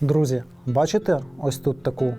Друзі, бачите ось тут таку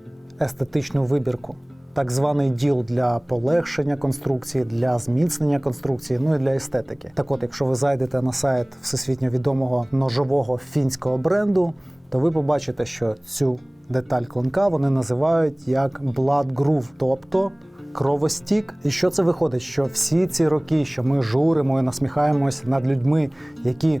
естетичну вибірку? Так званий діл для полегшення конструкції, для зміцнення конструкції, ну і для естетики. Так от, якщо ви зайдете на сайт всесвітньо відомого ножового фінського бренду, то ви побачите, що цю деталь клинка вони називають як blood groove, тобто кровостік. І що це виходить? Що всі ці роки, що ми журимо і насміхаємось над людьми, які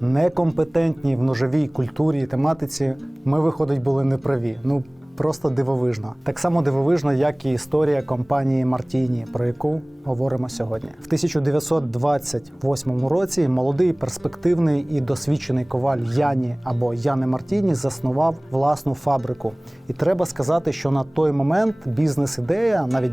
некомпетентні в ножовій культурі і тематиці, ми, виходить, були неправі. Ну просто дивовижно. Так само дивовижно, як і історія компанії Мартіні, про яку говоримо сьогодні. В 1928 році молодий, перспективний і досвідчений коваль Яні або Яне Мартіні заснував власну фабрику. І треба сказати, що на той момент бізнес-ідея, навіть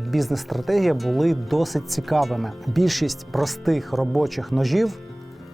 бізнес-стратегія були досить цікавими. Більшість простих робочих ножів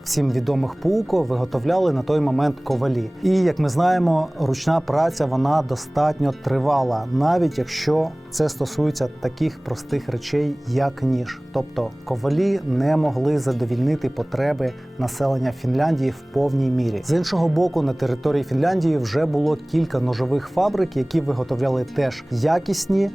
всім відомих пауко виготовляли на той момент ковалі. І як ми знаємо, ручна праця вона достатньо тривала, навіть якщо це стосується таких простих речей, як ніж. Тобто ковалі не могли задовільнити потреби населення Фінляндії в повній мірі. З іншого боку, на території Фінляндії вже було кілька ножових фабрик, які виготовляли теж якісні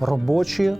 робочі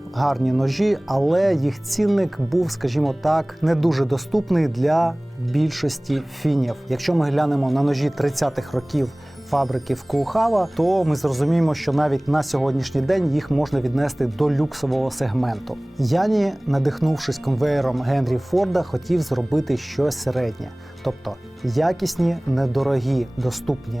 гарні ножі, але їх цінник був, скажімо так, не дуже доступний для більшості фінів. Якщо ми глянемо на ножі 30-х років. Фабрики в Куухава, то ми зрозуміємо, що навіть на сьогоднішній день їх можна віднести до люксового сегменту. Яні, надихнувшись конвеєром Генрі Форда, хотів зробити щось середнє, тобто якісні, недорогі, доступні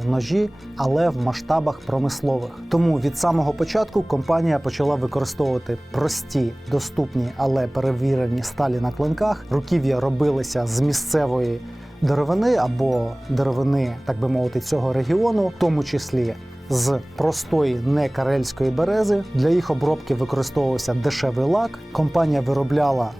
ножі, але в масштабах промислових. Тому від самого початку компанія почала використовувати прості, доступні, але перевірені сталі на клинках. Руків'я робилися з місцевої деревини або деревини, так би мовити, цього регіону, в тому числі. З простої некарельської берези для їх обробки використовувався дешевий лак. Компанія виробляла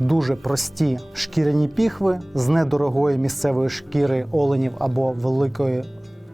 дуже прості шкіряні піхви з недорогої місцевої шкіри оленів або великої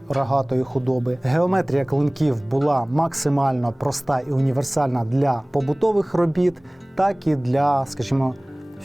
рогатої худоби. Геометрія клинків була максимально проста і універсальна для побутових робіт, так і для, скажімо,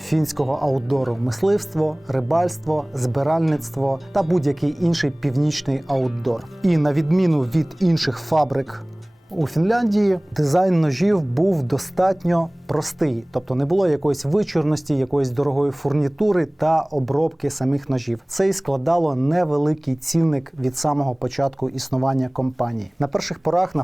фінського аутдору мисливство, рибальство, збиральництво та будь-який інший північний аутдор. І на відміну від інших фабрик у Фінляндії, дизайн ножів був достатньо простий, тобто не було якоїсь вичурності, якоїсь дорогої фурнітури та обробки самих ножів. Це і складало невеликий цінник від самого початку існування компанії. На перших порах на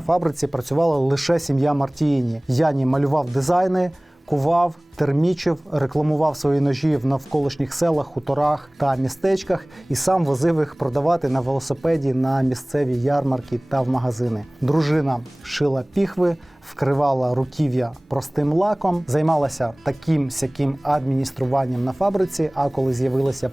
фабриці працювала лише сім'я Мартіїні. Яні малював дизайни кував, термічив, рекламував свої ножі в навколишніх селах, хуторах та містечках і сам возив їх продавати на велосипеді на місцеві ярмарки та в магазини. Дружина шила піхви, вкривала руків'я простим лаком, займалася таким сяким адмініструванням на фабриці. А коли з'явилися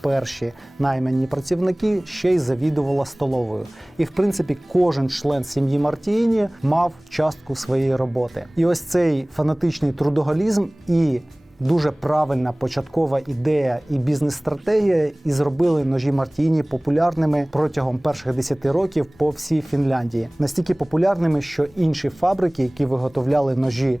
перші наймані працівники, ще й завідувала столовою. І в принципі, кожен член сім'ї Мартіні мав частку своєї роботи. І ось цей фанатичний трудоголізм і Дуже правильна початкова ідея і бізнес-стратегія, і зробили ножі Мартіні популярними протягом перших 10 років по всій Фінляндії. Настільки популярними, що інші фабрики, які виготовляли ножі,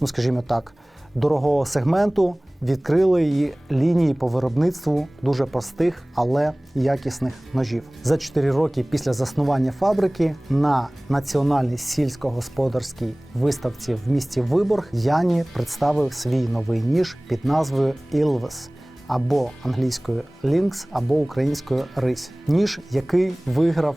ну скажімо так, дорогого сегменту, відкрили її лінії по виробництву дуже простих, але якісних ножів. За 4 роки після заснування фабрики на національній сільськогосподарській виставці в місті Виборг Яні представив свій новий ніж під назвою Ілвес. Або англійською Lynx, або українською Рись, ніж який виграв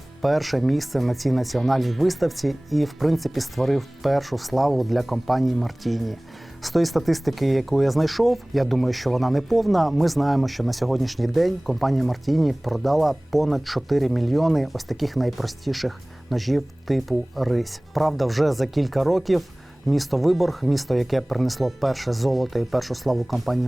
перше місце на цій національній виставці і, в принципі, створив першу славу для компанії Мартіні. З тої статистики, яку я знайшов, я думаю, що вона не повна. Ми знаємо, що на сьогоднішній день компанія Мартіні продала понад 4 мільйони ось таких найпростіших ножів типу рись. Правда, вже за кілька років. Місто Виборг, місто, яке принесло перше золото і першу славу компанії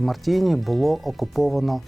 Мартіні, було окуповано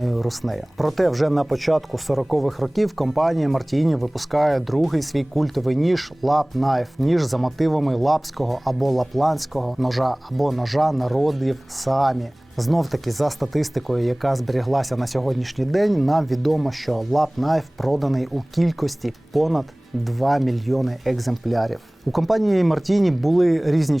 руснею. Проте вже на початку 40-х років компанія Мартіні випускає другий свій культовий ніж Lap Knife, ніж за мотивами лапського або лапландського ножа, або ножа народів Саамі. Знов таки, за статистикою, яка зберіглася на сьогоднішній день, нам відомо, що Lap Knife проданий у кількості понад 2 мільйони екземплярів. У компанії Мартіні були різні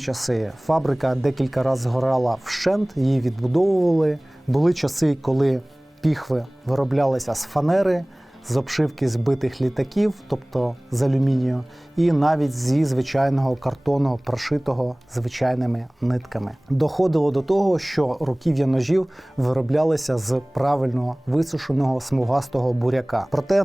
часи. Фабрика декілька разів згорала вщент, її відбудовували. Були часи, коли піхви вироблялися з фанери, з обшивки збитих літаків, тобто з алюмінію, і навіть зі звичайного картону, прошитого звичайними нитками. Доходило до того, що руків'я ножів вироблялися з правильно висушеного смугастого буряка. Проте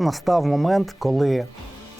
настав момент, коли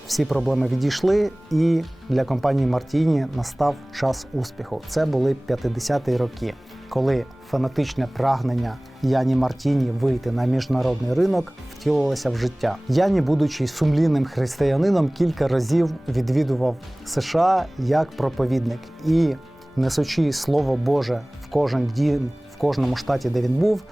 всі проблеми відійшли, і для компанії Мартіні настав час успіху. Це були 50-ті роки, коли фанатичне прагнення Яні Мартіні вийти на міжнародний ринок втілилося в життя. Яні, будучи сумлінним християнином, кілька разів відвідував США як проповідник і несучи слово Боже в кожен дім. В кожному штаті, де він був,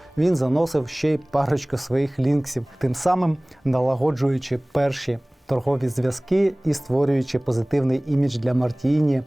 він заносив ще й парочку своїх лінксів, тим самим налагоджуючи перші торгові зв'язки і створюючи позитивний імідж для Мартіні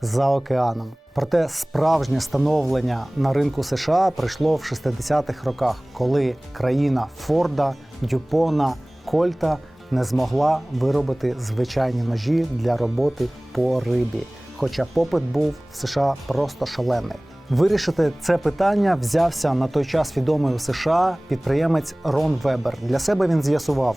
за океаном. Проте справжнє становлення на ринку США прийшло в 60-х роках, коли країна Форда, Дюпона, Кольта не змогла виробити звичайні ножі для роботи по рибі. Хоча попит був в США просто шалений. Вирішити це питання взявся на той час відомий у США підприємець Рон Вебер. Для себе він з'ясував,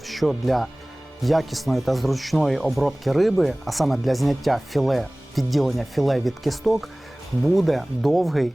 що для якісної та зручної обробки риби, а саме для зняття філе, відділення філе від кісток, буде довгий,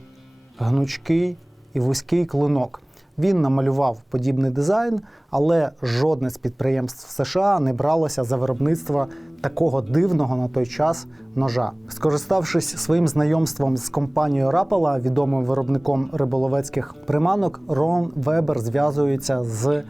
гнучкий і вузький клинок. Він намалював подібний дизайн, але жодне з підприємств США не бралося за виробництво такого дивного на той час ножа. Скориставшись своїм знайомством з компанією Рапала, відомим виробником риболовецьких приманок, Рон Вебер зв'язується з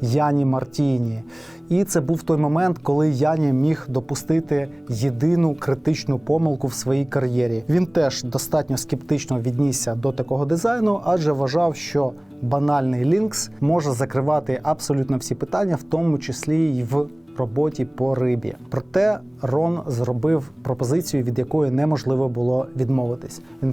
Яні Мартіні. І це був той момент, коли Яні міг допустити єдину критичну помилку в своїй кар'єрі. Він теж достатньо скептично віднісся до такого дизайну, адже вважав, що банальний лінкс може закривати абсолютно всі питання, в тому числі й в роботі по рибі. Проте Рон зробив пропозицію, від якої неможливо було відмовитись. Він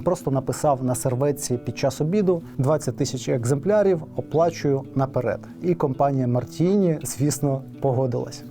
просто написав на серветці під час обіду 20 тисяч екземплярів, оплачую наперед. І компанія Мартіні, звісно, погодилась.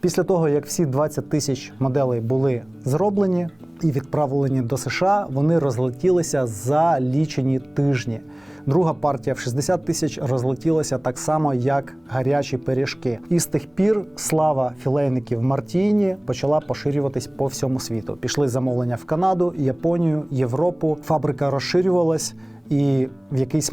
Після того, як всі 20 тисяч моделей були зроблені і відправлені до США, вони розлетілися за лічені тижні. Друга партія в 60 тисяч розлетілася так само, як гарячі пиріжки. І з тих пір слава філейників Мартіні почала поширюватись по всьому світу. Пішли замовлення в Канаду, Японію, Європу. Фабрика розширювалась, і в якийсь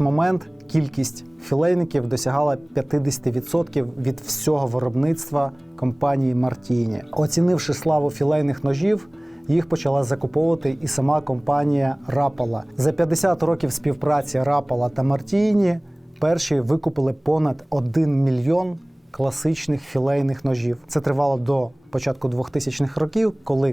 момент кількість філейників досягала 50% від всього виробництва компанії Мартіні. Оцінивши славу філейних ножів. Їх почала закуповувати і сама компанія Рапала. За 50 років співпраці Рапала та Мартіні перші викупили понад 1 мільйон класичних філейних ножів. Це тривало до початку 2000-х років, коли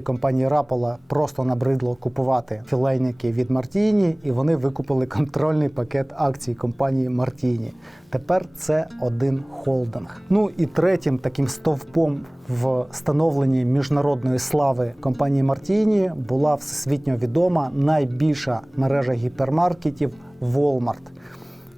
компанії Рапала просто набридло купувати філейники від Мартіні, і вони викупили контрольний пакет акцій компанії Мартіні. Тепер це один холдинг. Ну і третім таким стовпом в становленні міжнародної слави компанії Мартіні була всесвітньо відома найбільша мережа гіпермаркетів Walmart.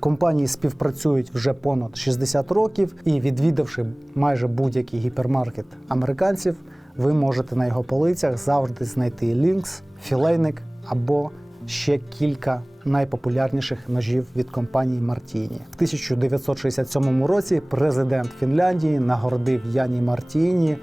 Компанії співпрацюють вже понад 60 років, і відвідавши майже будь-який гіпермаркет американців, ви можете на його полицях завжди знайти лінкс, філейник або ще кілька найпопулярніших ножів від компанії Мартіні. В 1967 році президент Фінляндії нагородив Яні Мартіні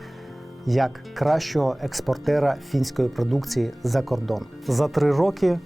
як кращого експортера фінської продукції за кордон. За три роки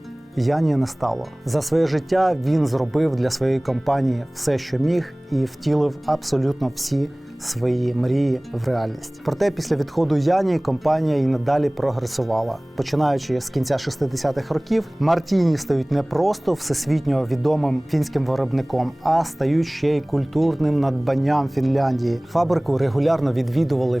Яні не стало. За своє життя він зробив для своєї компанії все, що міг, і втілив абсолютно всі свої мрії в реальність. Проте після відходу Яні компанія і надалі прогресувала. Починаючи з кінця 60-х років, Мартіні стають не просто всесвітньо відомим фінським виробником, а стають ще й культурним надбанням Фінляндії. Фабрику регулярно відвідували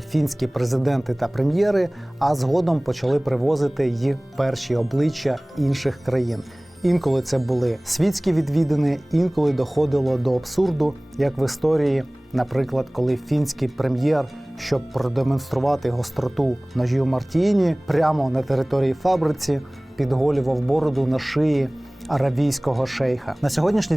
фінські президенти та прем'єри, а згодом почали привозити їх перші обличчя інших країн. Інколи це були світські відвідини, інколи доходило до абсурду, як в історії, наприклад, коли фінський прем'єр, щоб продемонструвати гостроту ножів Мартіні, прямо на території фабриці підголював бороду на шиї аравійського шейха. На сьогоднішній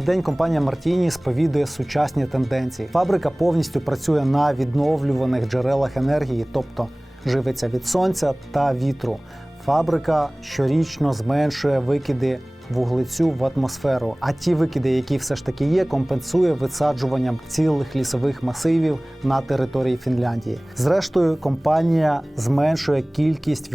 день компанія Мартіні сповідує сучасні тенденції. Фабрика повністю працює на відновлюваних джерелах енергії, тобто живиться від сонця та вітру. Фабрика щорічно зменшує викиди вуглецю в атмосферу. А ті викиди, які все ж таки є, компенсує висаджуванням цілих лісових масивів на території Фінляндії. Зрештою, компанія зменшує кількість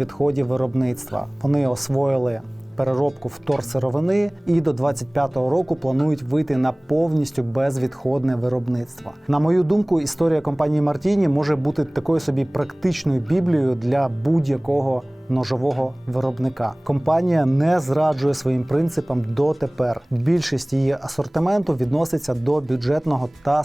відходів виробництва. Вони освоїли переробку вторсировини і до 25-го року планують вийти на повністю безвідходне виробництво. На мою думку, історія компанії Мартіні може бути такою собі практичною біблією для будь-якого ножового виробника. Компанія не зраджує своїм принципам дотепер. Більшість її асортименту відноситься до бюджетного та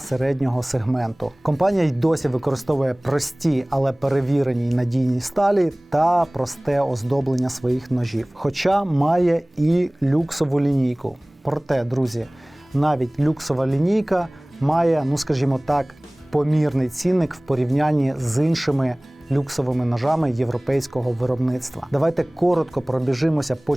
середнього сегменту. Компанія й досі використовує прості, але перевірені й надійні сталі та просте оздоблення своїх ножів. Хоча має і люксову лінійку. Проте, друзі, навіть люксова лінійка має, ну скажімо так, помірний цінник в порівнянні з іншими люксовими ножами європейського виробництва. Давайте коротко пробіжимося по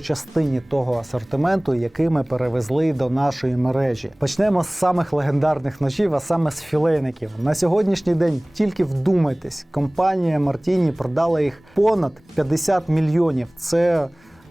частині того асортименту, який ми перевезли до нашої мережі. Почнемо з самих легендарних ножів, а саме з філейників. На сьогоднішній день тільки вдумайтесь, компанія Мартіні продала їх понад 50 мільйонів. Це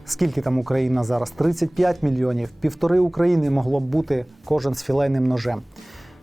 Скільки там Україна зараз? 35 мільйонів. Півтори України могло б бути кожен з філейним ножем.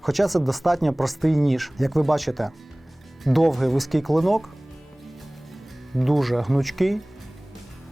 Хоча це достатньо простий ніж. Як ви бачите, довгий вузький клинок, дуже гнучкий,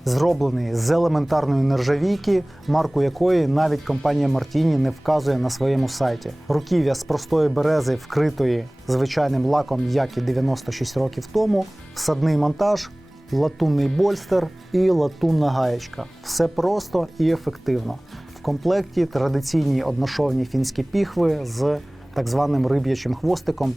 зроблений з елементарної нержавійки, марку якої навіть компанія Мартіні не вказує на своєму сайті. Руків'я з простої берези, вкритої звичайним лаком, як і 96 років тому, всадний монтаж. Латунний больстер і латунна гаєчка. Все просто і ефективно. В комплекті традиційні одношовні фінські піхви з так званим риб'ячим хвостиком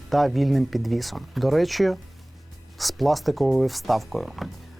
та вільним підвісом. До речі, з пластиковою вставкою,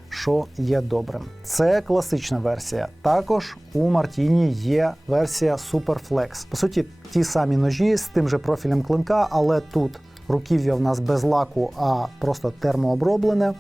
що є добрим. Це класична версія. Також у Мартіні є версія Superflex. По суті, ті самі ножі з тим же профілем клинка, але тут руків'я в нас без лаку, а просто термооброблене.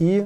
І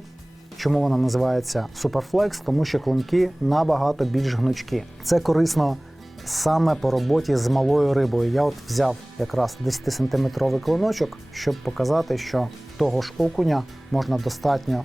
чому вона називається Superflex? Тому що клинки набагато більш гнучкі. Це корисно саме по роботі з малою рибою. Я от взяв якраз 10-сантиметровий клиночок, щоб показати, що того ж окуня можна достатньо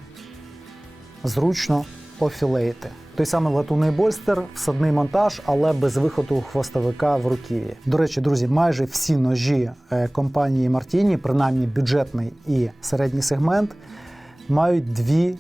зручно офілеїти. Той самий латунний больстер, всадний монтаж, але без виходу хвостовика в руків'ї. До речі, друзі, майже всі ножі е, компанії Мартіні, принаймні бюджетний і середній сегмент, мають дві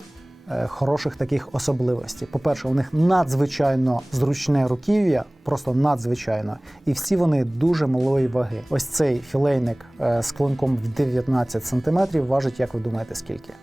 хороших таких особливості. По-перше, у них надзвичайно зручне руків'я, просто надзвичайно, і всі вони дуже малої ваги. Ось цей філейник е, з клинком в 19 см важить, як ви думаєте, скільки?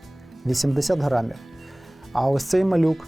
80 грамів. А ось цей малюк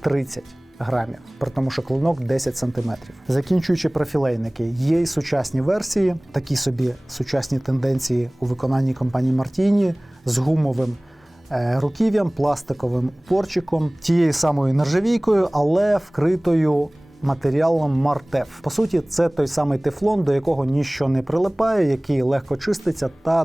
30 грамів, при тому, що клинок 10 сантиметрів. Закінчуючи про філейники, є й сучасні версії, такі собі сучасні тенденції у виконанні компанії Мартіні з гумовим е, руків'ям, пластиковим порчиком, тією самою нержавійкою, але вкритою. Матеріалом Мартеф. По суті, це той самий тефлон, до якого ніщо не прилипає, який легко чиститься та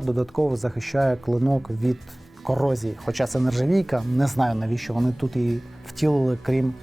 додатково захищає клинок від корозії. Хоча це нержавійка, не знаю навіщо вони тут її втілили, крім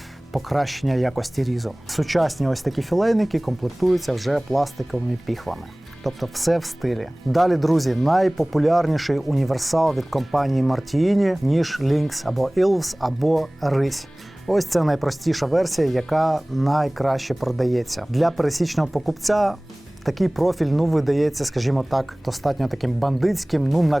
покращення якості різу. Сучасні ось такі філейники комплектуються вже пластиковими піхвами. Тобто все в стилі. Далі, друзі, найпопулярніший універсал від компанії Martini, ніж Lynx або Ilves, або Рись. Ось це найпростіша версія, яка найкраще продається. Для пересічного покупця такий профіль ну видається, скажімо так, достатньо таким бандитським, ну на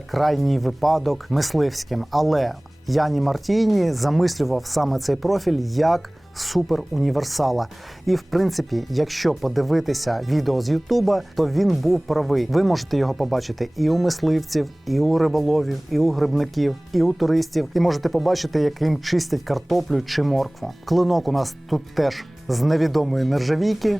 крайній випадок мисливським. Але Яні Мартіні замислював саме цей профіль як супер універсала. І в принципі, якщо подивитися відео з Ютуба, то він був правий. Ви можете його побачити і у мисливців, і у риболовів, і у грибників, і у туристів. І можете побачити, яким чистять картоплю чи моркву. Клинок у нас тут теж з невідомої нержавійки,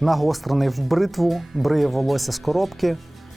нагострений в бритву, бриє волосся з коробки.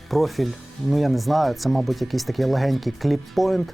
Профіль, ну я не знаю, це, мабуть, якийсь такий легенький кліп-пойнт.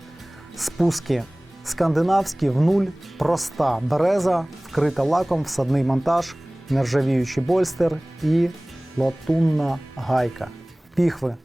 Спуски скандинавські в нуль, проста береза, вкрита лаком, всадний монтаж, нержавіючий больстер і латунна гайка. Піхви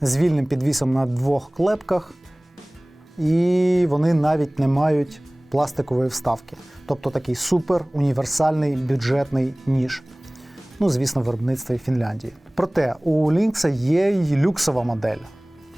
з вільним підвісом на двох клепках, і вони навіть не мають пластикової вставки. Тобто такий супер універсальний бюджетний ніж. Ну, звісно, виробництво Фінляндії. Проте у Лінкса є й люксова модель.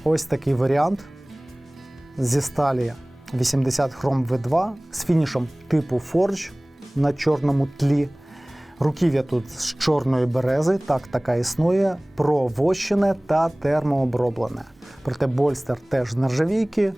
Ось такий варіант зі сталі 80 Chrome V2 з фінішом типу Forge на чорному тлі. Руків'я тут з чорної берези, так така існує, провощене та термооброблене. Проте больстер теж з нержавійки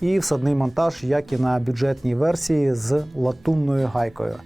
і всадний монтаж, як і на бюджетній версії з латунною гайкою.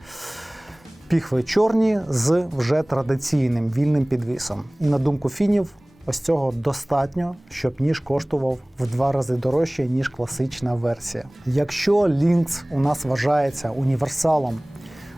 Піхви чорні з вже традиційним вільним підвісом. І на думку фінів, ось цього достатньо, щоб ніж коштував в два рази дорожче, ніж класична версія. Якщо Lynx у нас вважається універсалом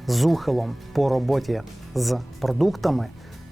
з ухилом по роботі з продуктами,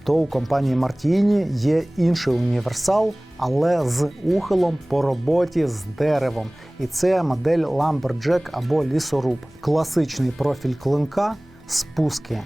то у компанії Martini є інший універсал, але з ухилом по роботі з деревом. І це модель Lumberjack або лісоруб. Класичний профіль клинка, спуски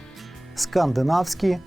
скандинавські,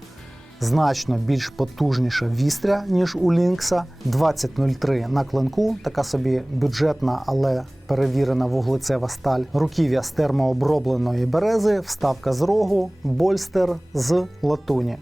значно більш потужніше вістря, ніж у Лінкса. 2003 на клинку, така собі бюджетна, але перевірена вуглецева сталь. Руків'я з термообробленої берези, вставка з рогу, больстер з латуні.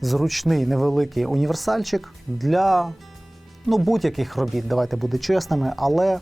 Зручний невеликий універсальчик для ну, будь-яких робіт, давайте бути чесними, але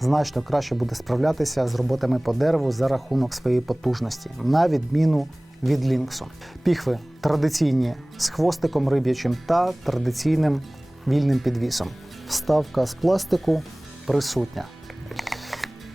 значно краще буде справлятися з роботами по дереву за рахунок своєї потужності, на відміну від лінксу. Піхви традиційні з хвостиком риб'ячим та традиційним вільним підвісом. Вставка з пластику присутня.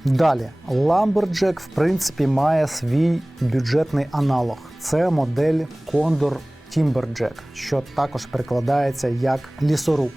Далі, Lumberjack, в принципі, має свій бюджетний аналог. Це модель Condor Timberjack, що також перекладається як лісоруб.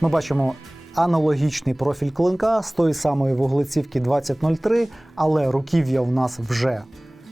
Ми бачимо аналогічний профіль клинка з тої самої вуглецівки 2003, але руків'я у нас вже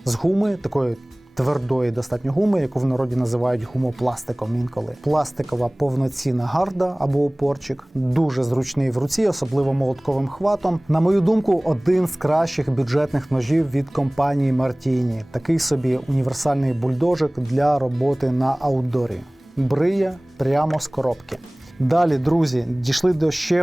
з гуми, такої твердої достатньо гуми, яку в народі називають гумопластиком інколи. Пластикова повноцінна гарда або опорчик, дуже зручний в руці, особливо молотковим хватом. На мою думку, один з кращих бюджетних ножів від компанії Martini. Такий собі універсальний бульдожик для роботи на аутдорі. Бриє прямо з коробки. Далі, друзі, дійшли до ще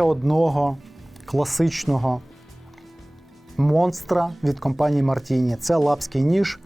одного класичного монстра від компанії Martini. Це лапський ніж,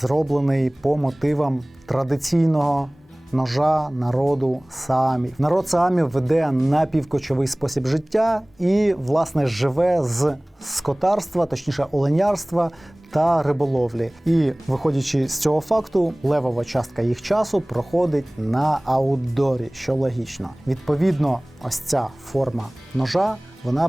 зроблений по мотивам традиційного ножа народу саамів. Народ саамів веде напівкочовий спосіб життя і, власне, живе з скотарства, точніше оленярства. Та риболовлі, і виходячи з цього факту, левова частка їх часу проходить на аутдорі, що логічно. Відповідно, ось ця форма ножа вона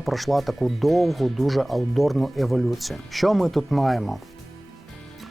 пройшла таку довгу, дуже аутдорну еволюцію. Що ми тут маємо?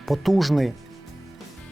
Потужний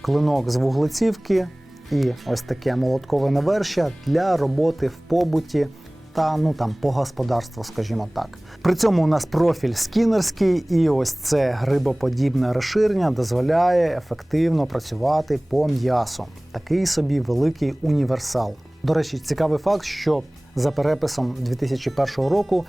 клинок з вуглецівки і ось таке молоткове навершя для роботи в побуті та ну там по господарству, скажімо так. При цьому у нас профіль скінерський, і ось це грибоподібне розширення дозволяє ефективно працювати по м'ясу. Такий собі великий універсал. До речі, цікавий факт, що за переписом 2001 року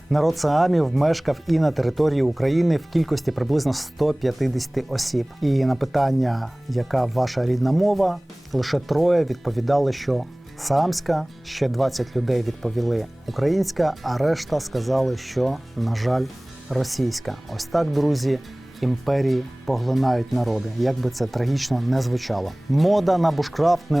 народ Саамів мешкав і на території України в кількості приблизно 150 осіб. І на питання, яка ваша рідна мова, лише троє відповідали, що Саамська, ще 20 людей відповіли українська, а решта сказали, що, на жаль, російська. Ось так, друзі, імперії поглинають народи, як би це трагічно не звучало. Мода на бушкрафт не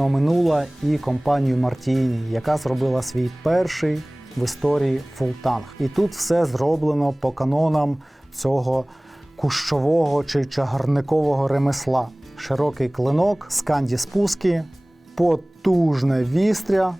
оминула і компанію Мартіні, яка зробила свій перший в історії фултанг. І тут все зроблено по канонам цього кущового чи чагарникового ремесла. Широкий клинок, сканді спуски, потужне вістря,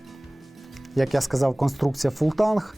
як я сказав, конструкція фултанг,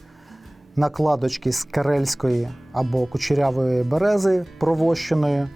накладочки з карельської або кучерявої берези провощеної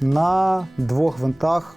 на двох винтах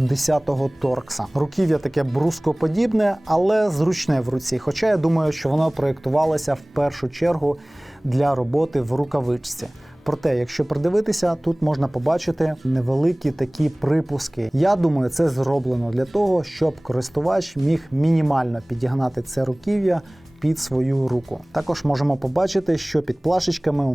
10-го торкса. Руків'я таке брускоподібне, але зручне в руці. Хоча я думаю, що воно проєктувалося в першу чергу для роботи в рукавичці. Проте, якщо придивитися, тут можна побачити невеликі такі припуски. Я думаю, це зроблено для того, щоб користувач міг мінімально підігнати це руків'я під свою руку. Також можемо побачити, що під плашечками у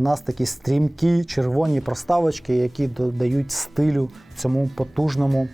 нас такі стрімкі червоні проставочки, які додають стилю цьому потужному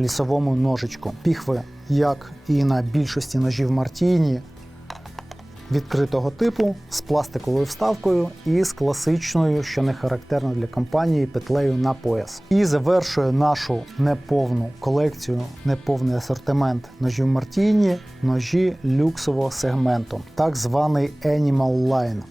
лісовому ножичку. Піхви, як і на більшості ножів Мартіні, відкритого типу з пластиковою вставкою і з класичною, що не характерно для компанії, петлею на пояс. І завершує нашу неповну колекцію, неповний асортимент ножів Мартіні, ножі люксового сегменту, так званий Animal Line.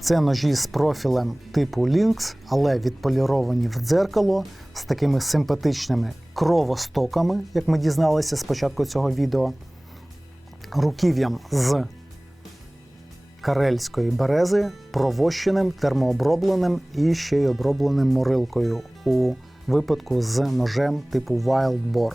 Це ножі з профілем типу Lynx, але відполіровані в дзеркало з такими симпатичними кровостоками, як ми дізналися з початку цього відео, руків'ям з карельської берези, провощеним, термообробленим і ще й обробленим морилкою у випадку з ножем типу Wild Boar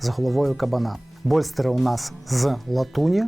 з головою кабана. Больстери у нас з латуні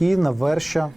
і наверща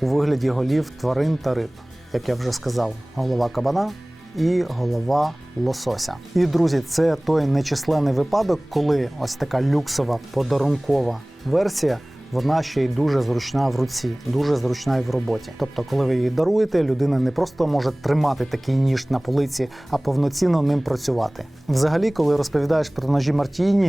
у вигляді голів тварин та риб. Як я вже сказав, голова кабана і голова лосося. І друзі, це той нечисленний випадок, коли ось така люксова подарункова версія. Вона ще й дуже зручна в руці, дуже зручна і в роботі. Тобто, коли ви її даруєте, людина не просто може тримати такий ніж на полиці, а повноцінно ним працювати. Взагалі, коли розповідаєш про ножі Мартіні,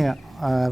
е,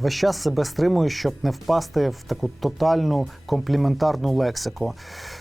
весь час себе стримуєш, щоб не впасти в таку тотальну компліментарну лексику,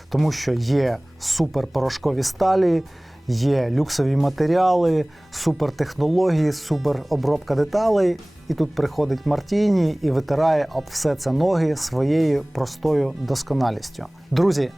тому що є суперпорошкові сталі. Є люксові матеріали, супертехнології, суперобробка деталей. І тут приходить Мартіні і витирає об все це ноги своєю простою досконалістю. Друзі,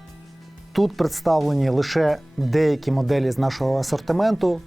тут представлені лише деякі моделі з нашого асортименту.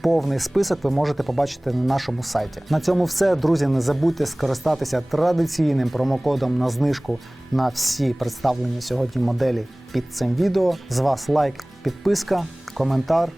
Повний список ви можете побачити на нашому сайті. На цьому все. Друзі, не забудьте скористатися традиційним промокодом на знижку на всі представлені сьогодні моделі під цим відео. З вас лайк, підписка, коментар.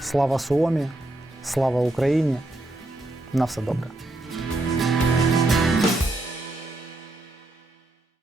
Слава Суомі, слава Україні! На все добре.